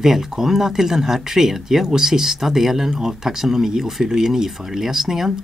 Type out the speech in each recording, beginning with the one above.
Välkomna till den här tredje och sista delen av taxonomi och fylogeniföreläsningen.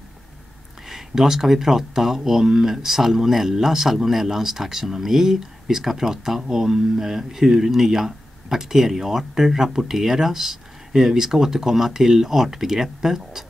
Idag ska vi prata om salmonella, salmonellans taxonomi. Vi ska prata om eh, hur nya bakteriearter rapporteras. Eh, vi ska återkomma till artbegreppet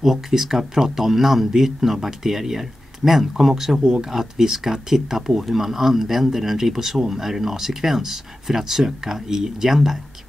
och vi ska prata om namnbyten av bakterier. Men kom också ihåg att vi ska titta på hur man använder en ribosom-RNA-sekvens för att söka i GenBank.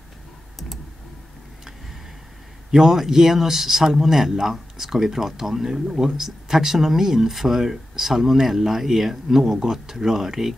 Ja, genus Salmonella ska vi prata om nu och taxonomin för Salmonella är något rörig.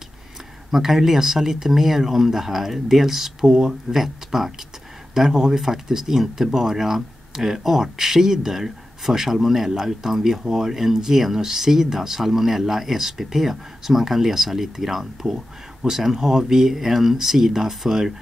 Man kan ju läsa lite mer om det här, dels på Vettbakt. Där har vi faktiskt inte bara eh, artsidor för salmonella utan vi har en genussida, Salmonella SPP, som man kan läsa lite grann på. Och sen har vi en sida för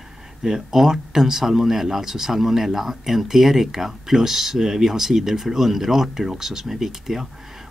Eh, arten salmonella, alltså salmonella enterica plus eh, vi har sidor för underarter också som är viktiga.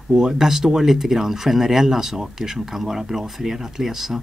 Och där står lite grann generella saker som kan vara bra för er att läsa.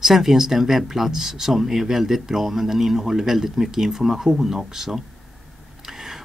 Sen finns det en webbplats som är väldigt bra men den innehåller väldigt mycket information också.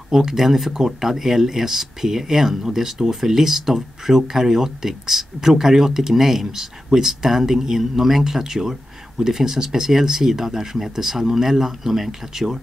Och den är förkortad LSPN och det står för List of Prokaryotics, Prokaryotic Names with Standing in Nomenclature. Och det finns en speciell sida där som heter Salmonella Nomenclature.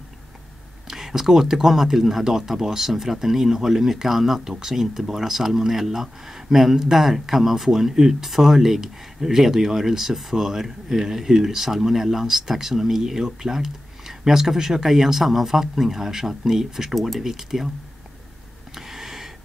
Jag ska återkomma till den här databasen för att den innehåller mycket annat också, inte bara salmonella. Men där kan man få en utförlig redogörelse för eh, hur salmonellans taxonomi är upplagd. Men jag ska försöka ge en sammanfattning här så att ni förstår det viktiga.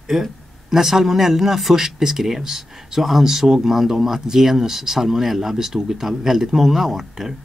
Eh, när salmonellorna först beskrevs så ansåg man dem att genus salmonella bestod av väldigt många arter.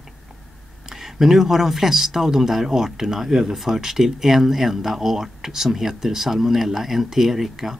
Men nu har de flesta av de där arterna överförts till en enda art som heter Salmonella enterica.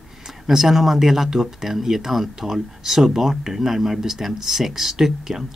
Men sen har man delat upp den i ett antal subarter, närmare bestämt sex stycken.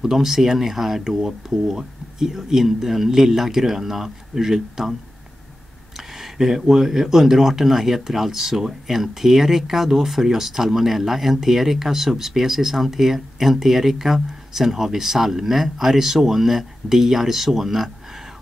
Och de ser ni här då på in den lilla gröna rutan. Eh, och eh, underarterna heter alltså enterica då för just salmonella enterica, subspecies enterica. Sen har vi salme, arizone, di arizona,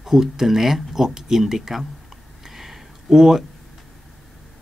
hotene och indica. Och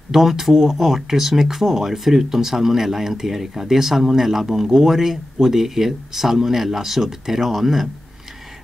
de två arter som är kvar förutom Salmonella enterica det är Salmonella bongori och det är Salmonella subterrane.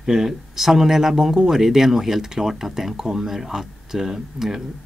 Eh, Salmonella bongori, det är nog helt klart att den kommer att eh,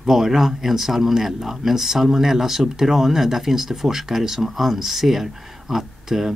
vara en salmonella. Men Salmonella subterrane, där finns det forskare som anser att eh,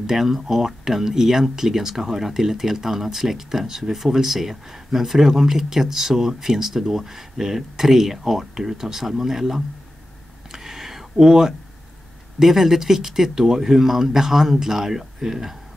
den arten egentligen ska höra till ett helt annat släkte. Så vi får väl se. Men för ögonblicket så finns det då eh, tre arter utav salmonella. Och det är väldigt viktigt då hur man behandlar eh,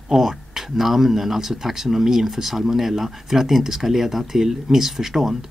artnamnen, alltså taxonomin för salmonella, för att det inte ska leda till missförstånd.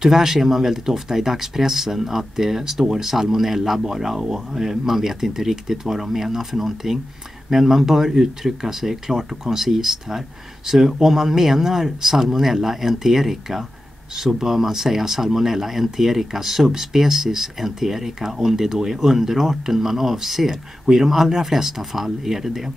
Tyvärr ser man väldigt ofta i dagspressen att det står salmonella bara och eh, man vet inte riktigt vad de menar för någonting. Men man bör uttrycka sig klart och koncist här. Så om man menar Salmonella enterica så bör man säga Salmonella enterica subspecies enterica om det då är underarten man avser. Och i de allra flesta fall är det det.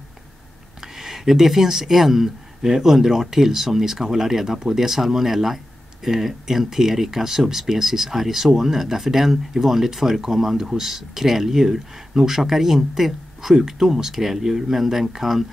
Eh, det finns en eh, underart till som ni ska hålla reda på. Det är Salmonella eh, enterica subspecies arizone därför den är vanligt förekommande hos kräldjur. Den orsakar inte sjukdom hos kräldjur men den kan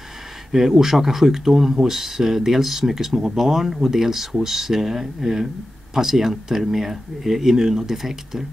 eh, orsaka sjukdom hos eh, dels mycket små barn och dels hos eh, eh patienter med eh, immunodefekter.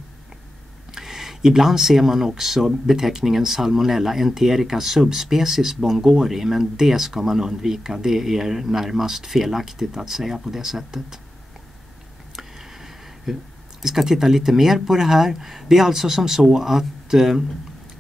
Ibland ser man också beteckningen Salmonella enterica subspecies bongori men det ska man undvika. Det är närmast felaktigt att säga på det sättet. Vi ska titta lite mer på det här. Det är alltså som så att Eh,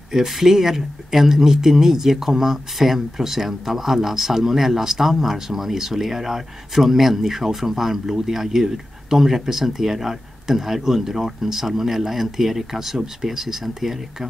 eh fler än 99,5 procent av alla salmonellastammar som man isolerar från människa och från varmblodiga djur. De representerar den här underarten Salmonella enterica subspecies enterica.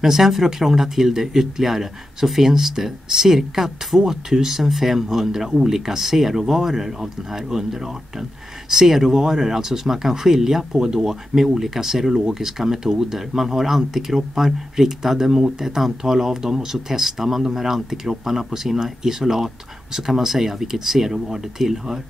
Men sen för att krångla till det ytterligare så finns det cirka 2500 olika serovaror av den här underarten. Serovaror alltså som man kan skilja på då med olika serologiska metoder. Man har antikroppar riktade mot ett antal av dem och så testar man de här antikropparna på sina isolat och så kan man säga vilket serovar det tillhör.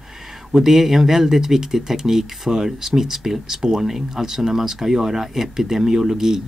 Och det är en väldigt viktig teknik för smittspårning, alltså när man ska göra epidemiologi.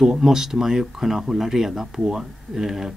Då måste man ju kunna hålla reda på eh,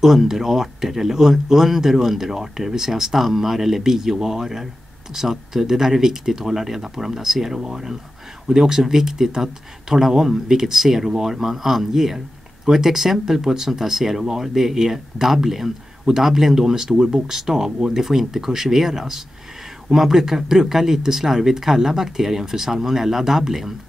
underarter eller un under underarter, det vill säga stammar eller biovaror. Så att eh, det där är viktigt att hålla reda på de där serovarorna. Och det är också viktigt att tala om vilket serovar man anger. Och ett exempel på ett sånt här serovar det är Dublin. Och Dublin då med stor bokstav och det får inte kursiveras. Och man brukar, brukar lite slarvigt kalla bakterien för Salmonella Dublin.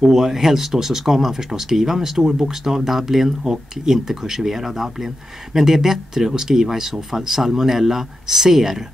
Och helst då så ska man förstås skriva med stor bokstav Dublin och inte kursivera Dublin. Men det är bättre att skriva i så fall Salmonella ser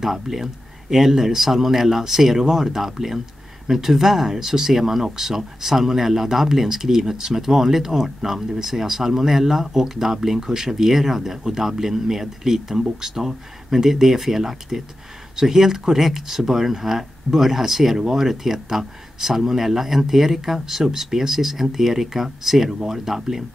Dublin eller Salmonella serovar Dublin. Men tyvärr så ser man också Salmonella Dublin skrivet som ett vanligt artnamn, det vill säga Salmonella och Dublin kursiverade och Dublin med liten bokstav. Men det, det är felaktigt. Så helt korrekt så bör, den här, bör det här serovaret heta Salmonella enterica subspecies enterica serovar Dublin.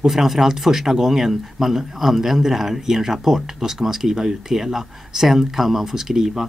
Och framförallt första gången man använder det här i en rapport, då ska man skriva ut hela. Sen kan man få skriva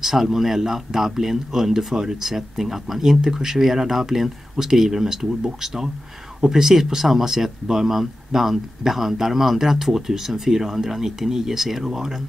Salmonella Dublin under förutsättning att man inte kursiverar Dublin och skriver med stor bokstav. Och precis på samma sätt bör man behandla de andra 2499 serovaren.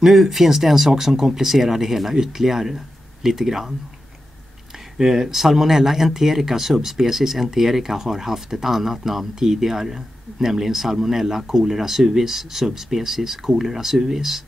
Nu finns det en sak som komplicerar det hela ytterligare lite grann. Eh, Salmonella enterica subspecies enterica har haft ett annat namn tidigare, nämligen Salmonella cholera suis subspecies cholera suis.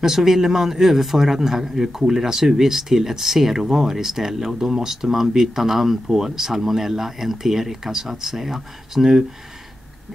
Men så ville man överföra den här cholera suis till ett serovar istället och då måste man byta namn på Salmonella enterica så att säga. Så nu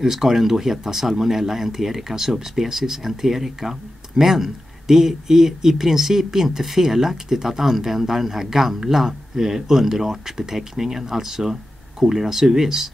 ska den då heta Salmonella enterica subspecies enterica. Men det är i princip inte felaktigt att använda den här gamla eh, underartsbeteckningen, alltså kolera suis.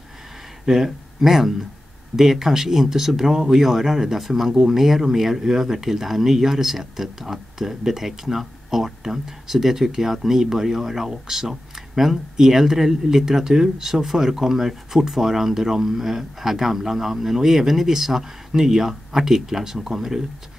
Eh, men det är kanske inte så bra att göra det därför man går mer och mer över till det här nyare sättet att eh, beteckna arten. Så det tycker jag att ni bör göra också. Men i äldre litteratur så förekommer fortfarande de eh, här gamla namnen och även i vissa nya artiklar som kommer ut.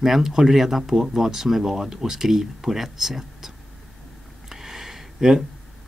Men håll reda på vad som är vad och skriv på rätt sätt. Eh,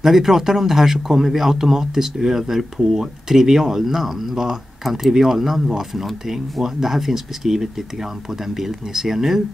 när vi pratar om det här så kommer vi automatiskt över på trivialnamn. Vad kan trivialnamn vara för någonting? Och det här finns beskrivet lite grann på den bild ni ser nu.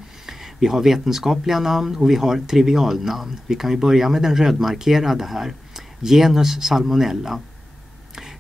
Vi har vetenskapliga namn och vi har trivialnamn. Vi kan ju börja med den rödmarkerade här. Genus Salmonella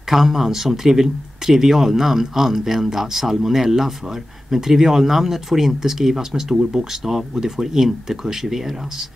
kan man som trivi trivialnamn använda salmonella för. Men trivialnamnet får inte skrivas med stor bokstav och det får inte kursiveras.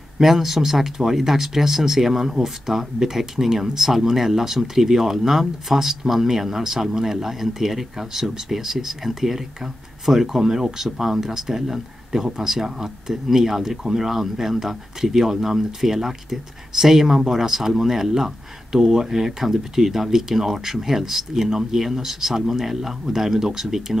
Men som sagt var, i dagspressen ser man ofta beteckningen salmonella som trivialnamn fast man menar salmonella enterica subspecies enterica. Förekommer också på andra ställen. Det hoppas jag att ni aldrig kommer att använda trivialnamnet felaktigt. Säger man bara salmonella då eh, kan det betyda vilken art som helst inom genus salmonella och därmed också vilken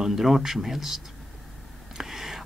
underart som helst.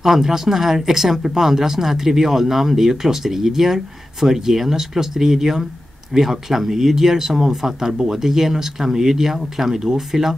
Andra såna här, exempel på andra sådana här trivialnamn det är ju klostridier för genus Clostridium. Vi har klamydier som omfattar både genus klamydia och klamydofila.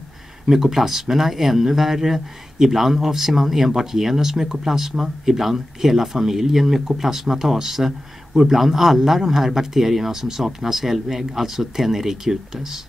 Mykoplasmerna är ännu värre. Ibland avser man enbart genus mykoplasma, ibland hela familjen mykoplasmatase och ibland alla de här bakterierna som saknar cellvägg, alltså Tenericutes.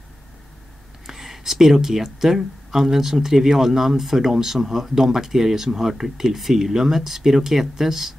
Spiroketer används som trivialnamn för de, som hör, de bakterier som hör till fylumet Spiroketes.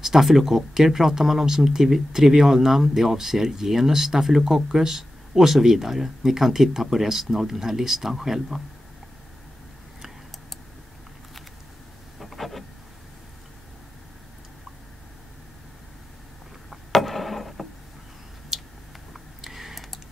Stafylokocker pratar man om som trivialnamn. Det avser genus Staphylococcus och så vidare. Ni kan titta på resten av den här listan själva.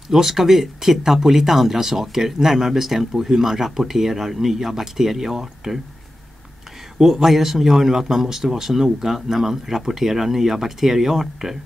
Då ska vi titta på lite andra saker, närmare bestämt på hur man rapporterar nya bakteriearter. Och vad är det som gör nu att man måste vara så noga när man rapporterar nya bakteriearter?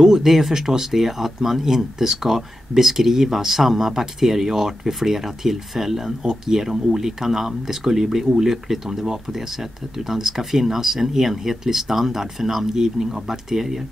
Jo, det är förstås det att man inte ska beskriva samma bakterieart vid flera tillfällen och ge dem olika namn. Det skulle ju bli olyckligt om det var på det sättet utan det ska finnas en enhetlig standard för namngivning av bakterier.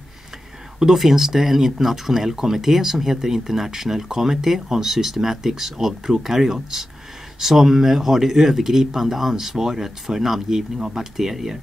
Och då finns det en internationell kommitté som heter International Committee on Systematics of Prokaryotes som har det övergripande ansvaret för namngivning av bakterier.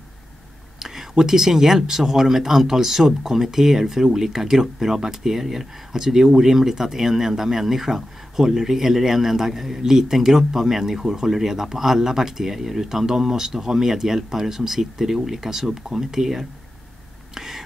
Och till sin hjälp så har de ett antal subkommittéer för olika grupper av bakterier. Alltså det är orimligt att en enda människa håller, eller en enda eh, liten grupp av människor håller reda på alla bakterier utan de måste ha medhjälpare som sitter i olika subkommittéer.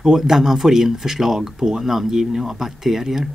Och där man får in förslag på namngivning av bakterier.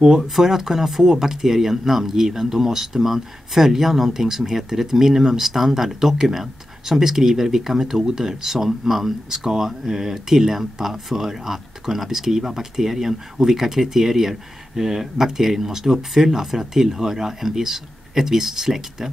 Och för att kunna få bakterien namngiven då måste man följa någonting som heter ett minimum standard dokument som beskriver vilka metoder som man ska eh, tillämpa för att kunna beskriva bakterien och vilka kriterier eh, bakterien måste uppfylla för att tillhöra en viss, ett visst släkte.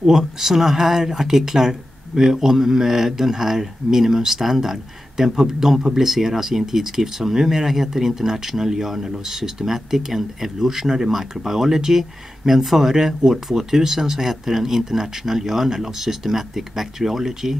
Och sådana här artiklar eh, om eh, den här minimum standard den, de publiceras i en tidskrift som numera heter International Journal of Systematic and Evolutionary Microbiology. Men före år 2000 så hette den International Journal of Systematic Bacteriology.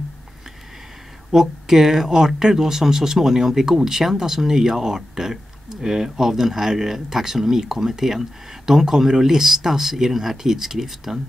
Och eh, arter då som så småningom blir godkända som nya arter eh, av den här eh, taxonomikommittén. De kommer att listas i den här tidskriften.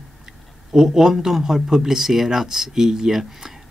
Och om de har publicerats i Eh,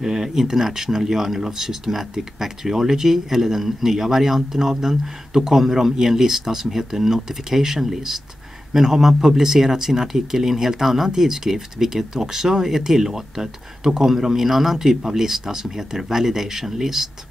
Eh, International Journal of Systematic Bacteriology eller den nya varianten av den. Då kommer de i en lista som heter Notification List. Men har man publicerat sin artikel i en helt annan tidskrift, vilket också är tillåtet, då kommer de i en annan typ av lista som heter Validation List.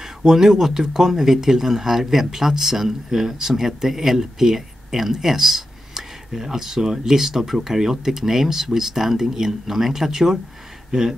Och nu återkommer vi till den här webbplatsen eh, som heter LPNS. Eh, alltså List of Prokaryotic Names with Standing in Nomenclature. Eh,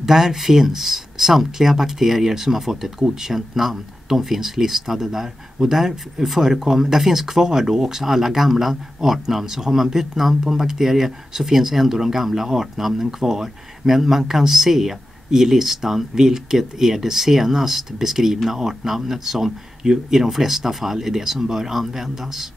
där finns samtliga bakterier som har fått ett godkänt namn. De finns listade där. Och där, förekom, där finns kvar då också alla gamla artnamn. Så har man bytt namn på en bakterie så finns ändå de gamla artnamnen kvar. Men man kan se i listan vilket är det senast beskrivna artnamnet som ju i de flesta fall är det som bör användas.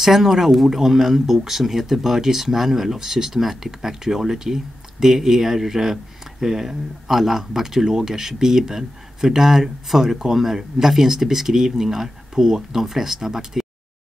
Sen några ord om en bok som heter Burgess Manual of Systematic Bacteriology. Det är eh, eh, alla bakteriologers bibel. För där förekommer, där finns det beskrivningar på de flesta bakterier.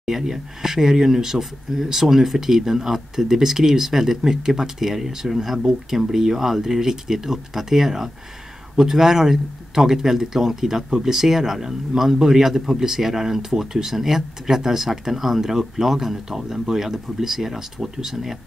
Det sker ju nu så, eh, så nu för tiden att det beskrivs väldigt mycket bakterier så den här boken blir ju aldrig riktigt uppdaterad. Och tyvärr har det tagit väldigt lång tid att publicera den. Man började publicera den 2001, rättare sagt den andra upplagan utav den började publiceras 2001.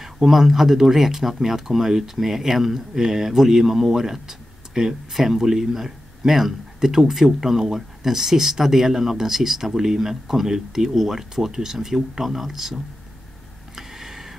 Och man hade då räknat med att komma ut med en eh, volym om året, eh, fem volymer. Men det tog 14 år. Den sista delen av den sista volymen kom ut i år 2014 alltså.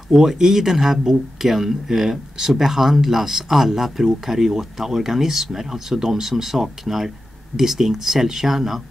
Och i den här boken eh, så behandlas alla prokaryota organismer, alltså de som saknar distinkt cellkärna.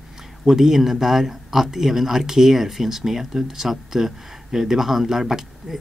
Och det innebär att även arkeer finns med. Så att eh, det behandlar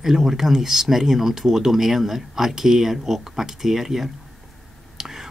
eller organismer inom två domäner, arkeer och bakterier.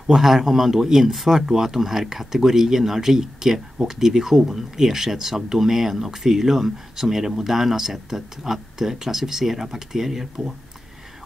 Och här har man då infört då att de här kategorierna rike och division ersätts av domän och fylum som är det moderna sättet att eh, klassificera bakterier på.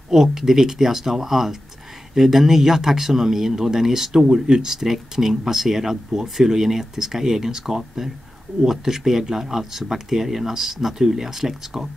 Och det viktigaste av allt, eh, den nya taxonomin då, den är i stor utsträckning baserad på fylogenetiska egenskaper återspeglar alltså bakteriernas naturliga släktskap.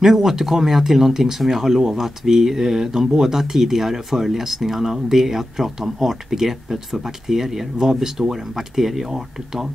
Nu återkommer jag till någonting som jag har lovat vid eh, de båda tidigare föreläsningarna och det är att prata om artbegreppet för bakterier. Vad består en bakterieart utav?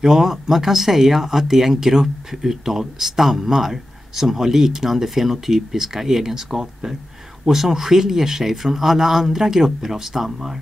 Ja, man kan säga att det är en grupp utav stammar som har liknande fenotypiska egenskaper och som skiljer sig från alla andra grupper av stammar.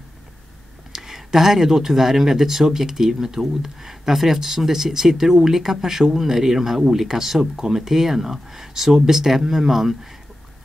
Det här är då tyvärr en väldigt subjektiv metod. Därför eftersom det sitter olika personer i de här olika subkommittéerna så bestämmer man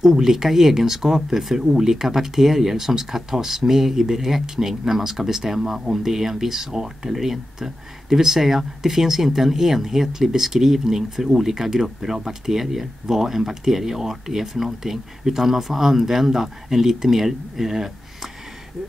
olika egenskaper för olika bakterier som ska tas med i beräkning när man ska bestämma om det är en viss art eller inte. Det vill säga, det finns inte en enhetlig beskrivning för olika grupper av bakterier vad en bakterieart är för någonting utan man får använda en lite mer eh,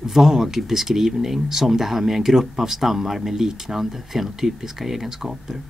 vag beskrivning som det här med en grupp av stammar med liknande fenotypiska egenskaper.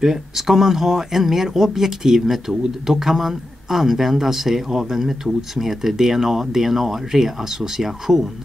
Eh, ska man ha en mer objektiv metod då kan man använda sig av en metod som heter DNA-DNA reassociation.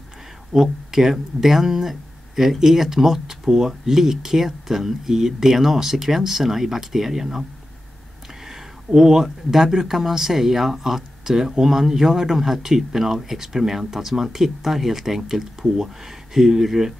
Och eh, den eh, är ett mått på likheten i DNA-sekvenserna i bakterierna. Och där brukar man säga att Eh, om man gör de här typerna av experiment, alltså man tittar helt enkelt på hur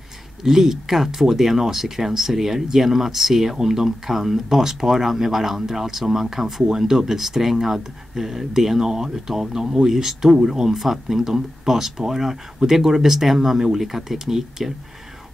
lika två DNA-sekvenser är genom att se om de kan baspara med varandra, alltså om man kan få en dubbelsträngad eh, DNA utav dem och i hur stor omfattning de basparar. Och det går att bestämma med olika tekniker.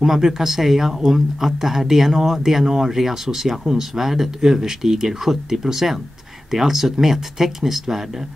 Och man brukar säga om att det här DNA, DNA-reassociationsvärdet överstiger 70 procent. Det är alltså ett mättekniskt värde.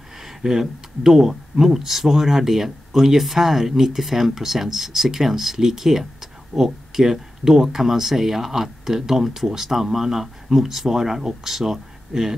Eh, då motsvarar det ungefär 95 procents sekvenslikhet och eh, då kan man säga att eh, de två stammarna motsvarar också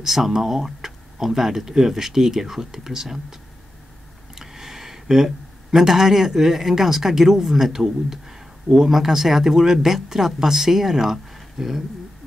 samma art om värdet överstiger 70 procent. Men det här är en ganska grov metod och man kan säga att det vore bättre att basera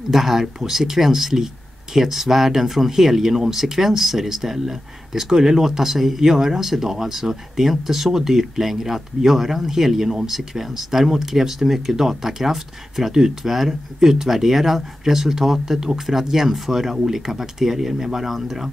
det här på sekvenslikhet likhetsvärden från helgenomsekvenser istället. Det skulle låta sig göras idag. Alltså, det är inte så dyrt längre att göra en helgenomsekvens. Däremot krävs det mycket datakraft för att utvär utvärdera resultatet och för att jämföra olika bakterier med varandra.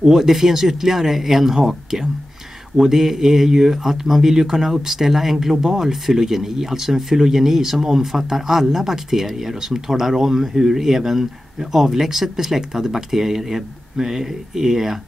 Och Det finns ytterligare en hake. Och det är ju att man vill ju kunna uppställa en global fylogeni, alltså en fylogeni som omfattar alla bakterier och som talar om hur även avlägset besläktade bakterier är, är,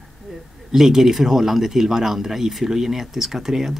ligger i förhållande till varandra i fylogenetiska träd.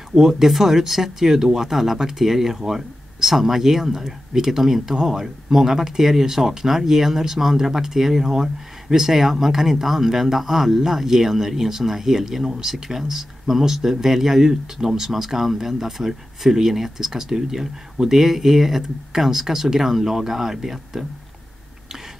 Och det förutsätter ju då att alla bakterier har samma gener, vilket de inte har. Många bakterier saknar gener som andra bakterier har. Det vill säga man kan inte använda alla gener i en sån här helgenomsekvens. Man måste välja ut de som man ska använda för fylogenetiska studier. Och det är ett ganska så grannlaga arbete.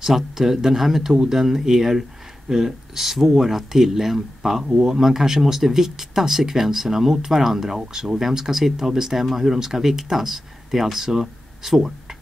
Så att eh, den här metoden är eh, svår att tillämpa och man kanske måste vikta sekvenserna mot varandra också. Och vem ska sitta och bestämma hur de ska viktas? Det är alltså svårt.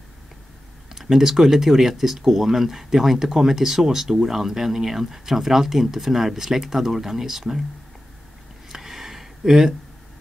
Men det skulle teoretiskt gå men det har inte kommit till så stor användning än. Framförallt inte för närbesläktade organismer.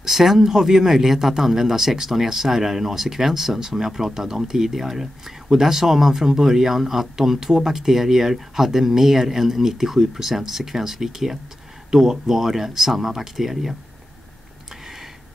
Sen har vi ju möjlighet att använda 16S rRNA-sekvensen som jag pratade om tidigare. Och där sa man från början att om två bakterier hade mer än 97% sekvenslikhet, då var det samma bakterie.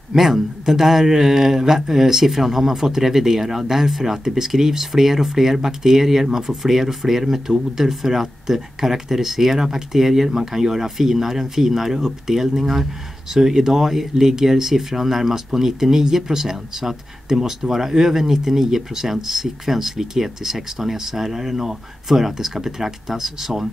Men den där eh, eh, siffran har man fått revidera därför att det beskrivs fler och fler bakterier. Man får fler och fler metoder för att eh, karaktärisera bakterier. Man kan göra finare och finare uppdelningar. Så idag ligger siffran närmast på 99 procent så att det måste vara över 99 procents sekvenslikhet i 16 sRNA för att det ska betraktas som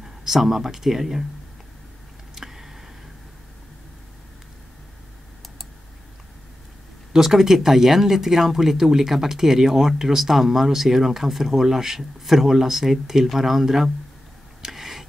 samma bakterier. Då ska vi titta igen lite grann på lite olika bakteriearter och stammar och se hur de kan förhålla, förhålla sig till varandra.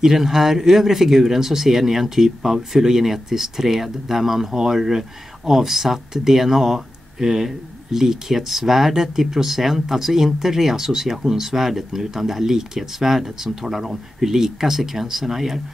I den här övre figuren så ser ni en typ av fylogenetiskt träd där man har eh, avsatt DNA-likhetsvärdet eh, i procent, alltså inte reassociationsvärdet nu utan det här likhetsvärdet som talar om hur lika sekvenserna är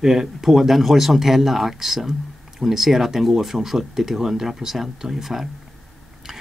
eh, på den horisontella axeln. Och ni ser att den går från 70 till 100 procent ungefär.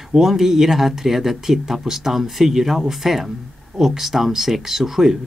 Och om vi i det här trädet tittar på stam 4 och 5 och stam 6 och 7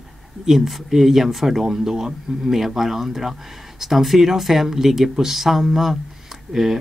Eh, jämför dem då med varandra. Stam 4 och 5 ligger på samma eh,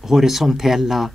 horisontella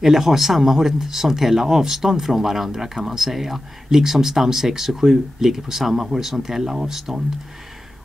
eller har samma horisontella avstånd från varandra kan man säga. Liksom stam 6 och 7 ligger på samma horisontella avstånd.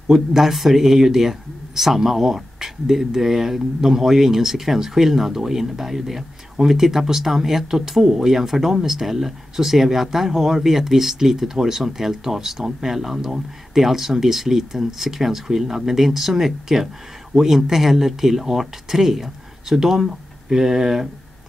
Och därför är ju det samma art. Det, det, de har ju ingen sekvensskillnad då innebär ju det. Om vi tittar på stam 1 och 2 och jämför dem istället så ser vi att där har vi ett visst litet horisontellt avstånd mellan dem. Det är alltså en viss liten sekvensskillnad men det är inte så mycket. Och inte heller till art 3. Så de, eh,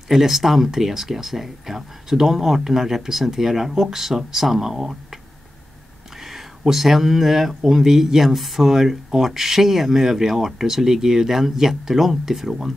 eller stam 3 ska jag säga. Så de arterna representerar också samma art. Och sen eh, om vi jämför art C med övriga arter så ligger ju den jättelångt ifrån.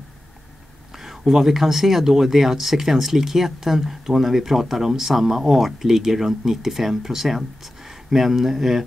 Och vad vi kan se då det är att sekvenslikheten då när vi pratar om samma art ligger runt 95 procent. Men eh,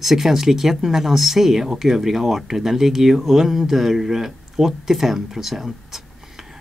sekvenslikheten mellan C och övriga arter den ligger ju under eh, 85 procent.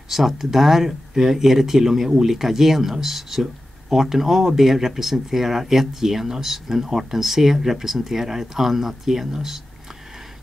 Så att där eh, är det till och med olika genus. Så arten A och B representerar ett genus men arten C representerar ett annat genus.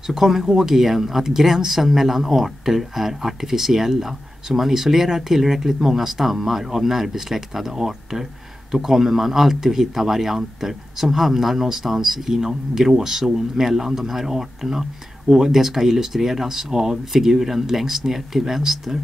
Så kom ihåg igen att gränsen mellan arter är artificiella. Så man isolerar tillräckligt många stammar av närbesläktade arter då kommer man alltid att hitta varianter som hamnar någonstans i någon gråzon mellan de här arterna. Och det ska illustreras av figuren längst ner till vänster.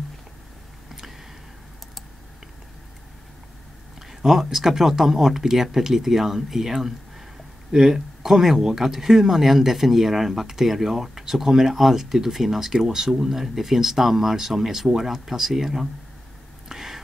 Ja, jag ska prata om artbegreppet lite grann igen. Eh, kom ihåg att hur man än definierar en bakterieart så kommer det alltid att finnas gråzoner. Det finns stammar som är svåra att placera.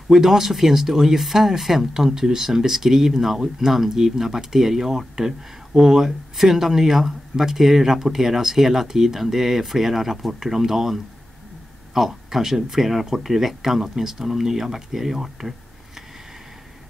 Och idag så finns det ungefär 15 000 beskrivna och namngivna bakteriearter. Och fynd av nya bakterier rapporteras hela tiden. Det är flera rapporter om dagen. Ja, kanske flera rapporter i veckan åtminstone om nya bakteriearter.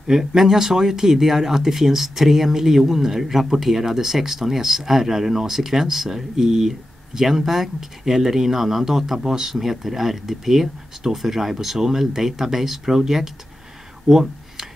Eh, men jag sa ju tidigare att det finns 3 miljoner rapporterade 16S rRNA-sekvenser i Genbank eller i en annan databas som heter RDP, står för Ribosomal Database Project. Och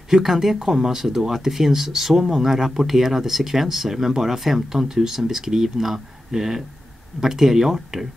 hur kan det komma sig då att det finns så många rapporterade sekvenser men bara 15 000 beskrivna eh, bakteriearter?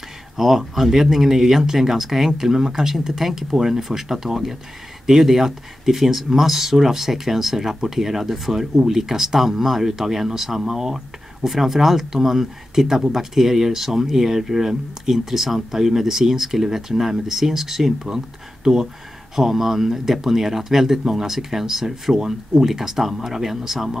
Ja, anledningen är ju egentligen ganska enkel men man kanske inte tänker på den i första taget. Det är ju det att det finns massor av sekvenser rapporterade för olika stammar utav en och samma art. Och framförallt om man tittar på bakterier som är eh, intressanta ur medicinsk eller veterinärmedicinsk synpunkt då har man deponerat väldigt många sekvenser från olika stammar av en och samma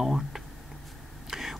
art.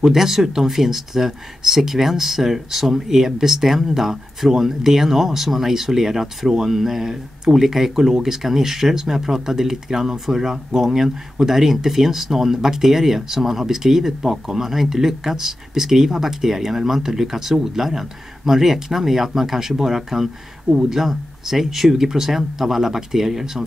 Och dessutom finns det sekvenser som är bestämda från DNA som man har isolerat från eh, olika ekologiska nischer som jag pratade lite grann om förra gången och där det inte finns någon bakterie som man har beskrivit bakom. Man har inte lyckats beskriva bakterien eller man har inte lyckats odla den. Man räknar med att man kanske bara kan odla säg 20% av alla bakterier som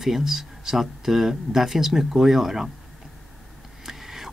finns. Så att eh, där finns mycket att göra.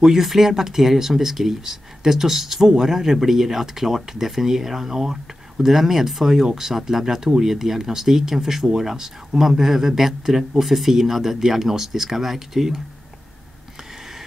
Och ju fler bakterier som beskrivs desto svårare blir det att klart definiera en art. Och det där medför ju också att laboratoriediagnostiken försvåras och man behöver bättre och förfinade diagnostiska verktyg.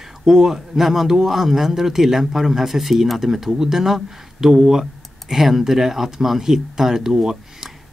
Och när man då använder och tillämpar de här förfinade metoderna då händer det att man hittar då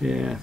eh,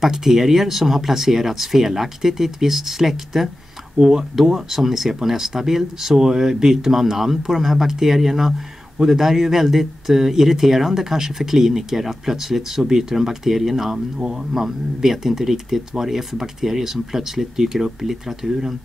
bakterier som har placerats felaktigt i ett visst släkte och då, som ni ser på nästa bild, så eh, byter man namn på de här bakterierna. Och det där är ju väldigt eh, irriterande kanske för kliniker att plötsligt så byter en bakterie namn och man vet inte riktigt vad det är för bakterier som plötsligt dyker upp i litteraturen.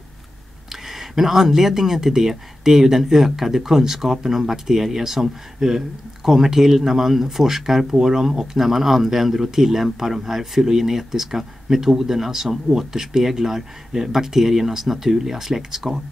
Men anledningen till det, det är ju den ökade kunskapen om bakterier som eh, kommer till när man forskar på dem och när man använder och tillämpar de här fylogenetiska metoderna som återspeglar eh, bakteriernas naturliga släktskap.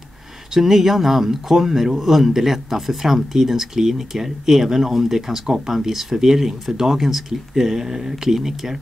Så nya namn kommer att underlätta för framtidens kliniker även om det kan skapa en viss förvirring för dagens eh, kliniker.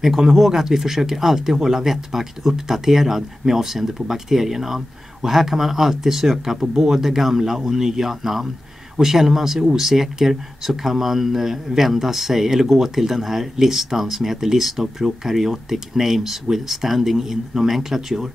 Men kom ihåg att vi försöker alltid hålla Vettbakt uppdaterad med avseende på bakterienamn. Och här kan man alltid söka på både gamla och nya namn. Och känner man sig osäker så kan man eh, vända sig eller gå till den här listan som heter List of Prokaryotic Names with Standing in Nomenclature.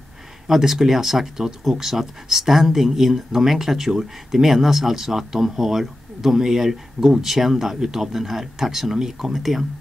Ja, det skulle jag sagt också att Standing in Nomenclature, det menas alltså att de, har, de är godkända utav den här taxonomikommittén.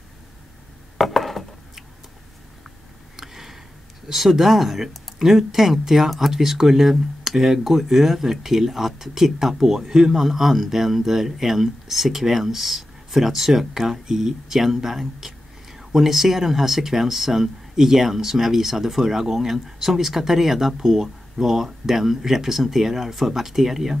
Sådär, nu tänkte jag att vi skulle eh, gå över till att titta på hur man använder en sekvens för att söka i Genbank. Och ni ser den här sekvensen igen som jag visade förra gången som vi ska ta reda på vad den representerar för bakterie.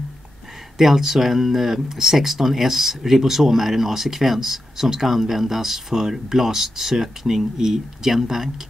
Det är alltså en eh, 16S ribosom-RNA-sekvens som ska användas för blastsökning i Genbank.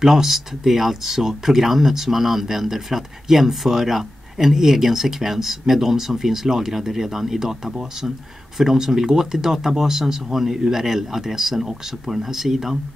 BLAST det är alltså programmet som man använder för att jämföra en egen sekvens med de som finns lagrade redan i databasen. För de som vill gå till databasen så har ni URL-adressen också på den här sidan.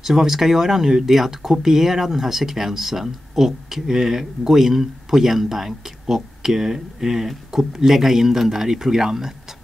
Så vad vi ska göra nu det är att kopiera den här sekvensen och eh, gå in på Genbank och eh, eh lägga in den där i programmet.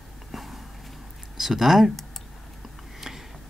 Sådär.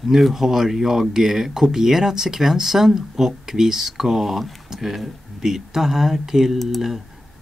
Nu har jag eh, kopierat sekvensen och vi ska eh, byta här till eh,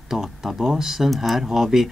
databasen. Här har vi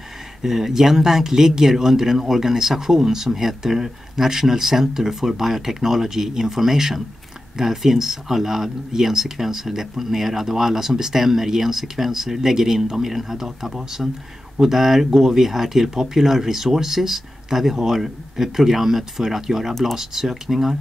Genbank ligger under en organisation som heter National Center for Biotechnology Information. Där finns alla gensekvenser deponerade och alla som bestämmer gensekvenser lägger in dem i den här databasen. Och där går vi här till Popular Resources där vi har eh, programmet för att göra blastsökningar.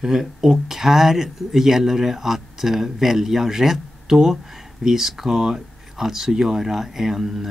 Eh, och här gäller det att eh, välja rätt då. Vi ska alltså göra en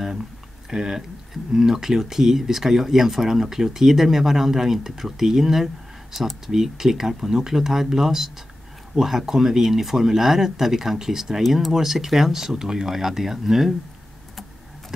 nukleotid, vi ska jämföra nukleotider med varandra och inte proteiner. Så att vi klickar på Nucleotide Blast. Och här kommer vi in i formuläret där vi kan klistra in vår sekvens och då gör jag det nu.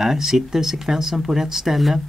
Där sitter sekvensen på rätt ställe.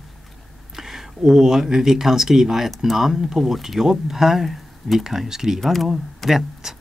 Och vi kan skriva ett namn på vårt jobb här. Vi kan ju skriva då Vettvakt.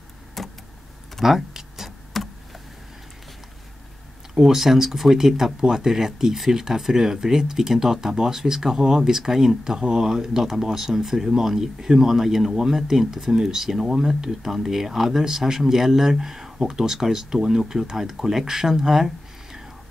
Och sen ska, får vi titta på att det är rätt ifyllt här för övrigt, vilken databas vi ska ha. Vi ska inte ha databasen för human, humana genomet, inte för musgenomet utan det är others här som gäller. Och då ska det stå Nucleotide Collection här.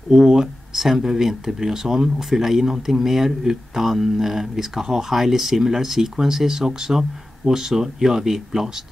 Och Sen behöver vi inte bry oss om att fylla i någonting mer utan eh, vi ska ha highly similar sequences också och så gör vi blast.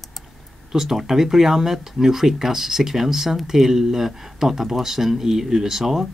Då startar vi programmet. Nu skickas sekvensen till eh, databasen i USA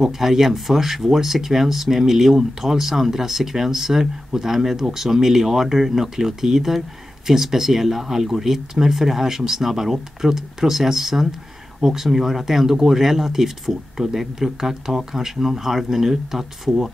och här jämförs vår sekvens med miljontals andra sekvenser och därmed också miljarder nukleotider. Det finns speciella algoritmer för det här som snabbar upp processen och som gör att det ändå går relativt fort och det brukar ta kanske någon halv minut att få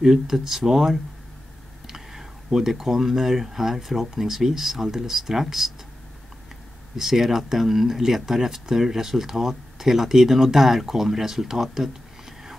ut ett svar. Och det kommer här förhoppningsvis alldeles strax. Vi ser att den letar efter resultat hela tiden och där kom resultatet.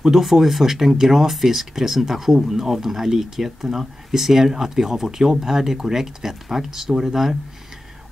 Och då får vi först en grafisk presentation av de här likheterna. Vi ser att vi har vårt jobb här, det är korrekt, Vettbakt står det där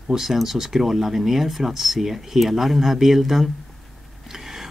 och sen så scrollar vi ner för att se hela den här bilden.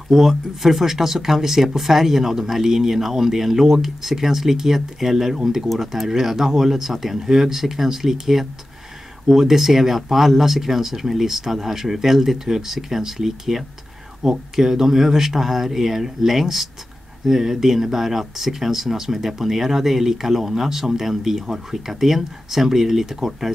Och för det första så kan vi se på färgen av de här linjerna om det är en låg sekvenslikhet eller om det går åt det här röda hållet så att det är en hög sekvenslikhet. Och det ser vi att på alla sekvenser som är listade här så är det väldigt hög sekvenslikhet. Och eh, de översta här är längst Eh, det innebär att sekvenserna som är deponerade är lika långa som den vi har skickat in. Sen blir det lite kortare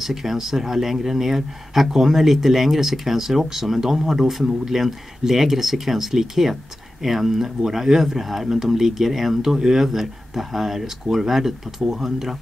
sekvenser här längre ner. Här kommer lite längre sekvenser också men de har då förmodligen lägre sekvenslikhet än våra övre här men de ligger ändå över det här skårvärdet på 200.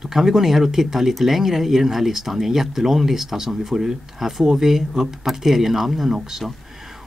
Då kan vi gå ner och titta lite längre i den här listan. Det är en jättelång lista som vi får ut. Här får vi upp bakterienamnen också.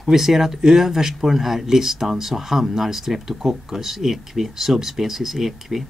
Och vi ser att överst på den här listan så hamnar Streptococcus equi, subspecies equi.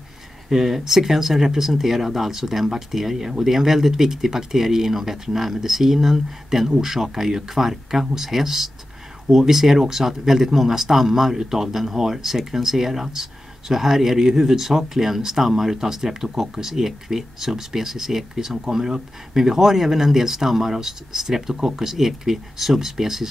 Eh, sekvensen representerade alltså den bakterie och det är en väldigt viktig bakterie inom veterinärmedicinen. Den orsakar ju kvarka hos häst och vi ser också att väldigt många stammar utav den har sekvenserats. Så här är det ju huvudsakligen stammar utav Streptococcus equi, subspecies equi som kommer upp. Men vi har även en del stammar av Streptococcus equi, subspecies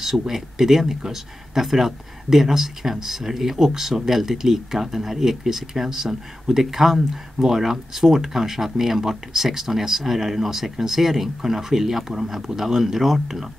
zooepidemicus. Därför att deras sekvenser är också väldigt lika den här equi-sekvensen. Och det kan vara svårt kanske att med enbart 16S rRNA-sekvensering kunna skilja på de här båda underarterna.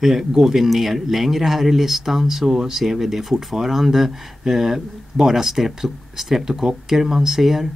Eh, går vi ner längre här i listan så ser vi det fortfarande eh, bara streptokocker man ser.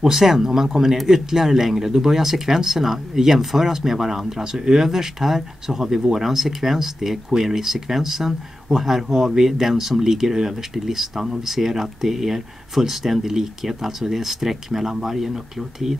Och sen om man kommer ner ytterligare längre då börjar sekvenserna jämföras med varandra. Så överst här så har vi våran sekvens, det är query-sekvensen och här har vi den som ligger överst i listan och vi ser att det är fullständig likhet, alltså det är streck mellan varje nukleotid.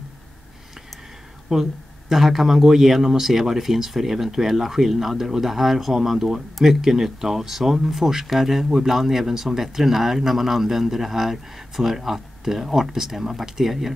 Och det här kan man gå igenom och se vad det finns för eventuella skillnader och det här har man då mycket nytta av som forskare och ibland även som veterinär när man använder det här för att eh, artbestämma bakterier.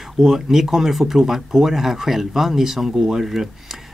Och ni kommer att få prova på det här själva, ni som går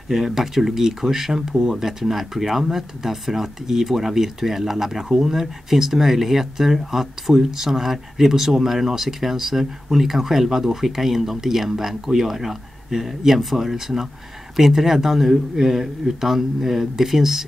eh, bakteriologikursen på veterinärprogrammet därför att i våra virtuella laborationer finns det möjligheter att få ut sådana här ribosom-RNA-sekvenser och ni kan själva då skicka in dem till Genbank och göra Eh, jämförelserna. Bli inte rädda nu eh, utan eh, det finns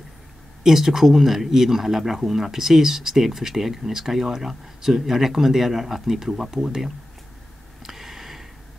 instruktioner i de här laborationerna precis steg för steg hur ni ska göra. Så jag rekommenderar att ni provar på det.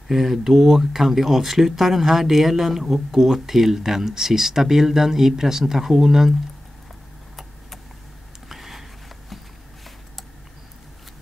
Eh, då kan vi avsluta den här delen och gå till den sista bilden i presentationen.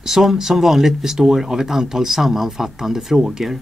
Som som vanligt består av ett antal sammanfattande frågor.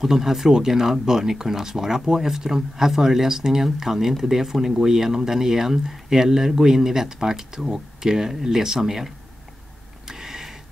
Och de här frågorna bör ni kunna svara på efter den här föreläsningen. Kan ni inte det får ni gå igenom den igen eller gå in i Vettpakt och eh, läsa mer.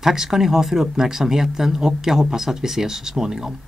Tack ska ni ha för uppmärksamheten och jag hoppas att vi ses så småningom.